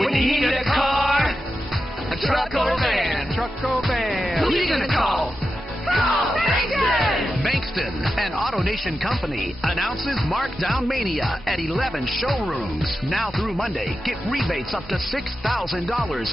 When you need a car, a truck or a van, Truck or van. who are you gonna call? Call Bankston! Bankston, an AutoNation company, announces Markdown Mania at 11 showrooms. Now through Monday, get rebates up to $6,000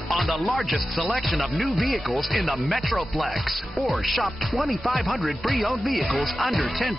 on the largest selection of new vehicles in the Metroplex. Or shop 2,500 pre-owned vehicles under $10,000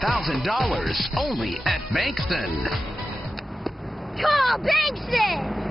only at Bankston. Call Bankston!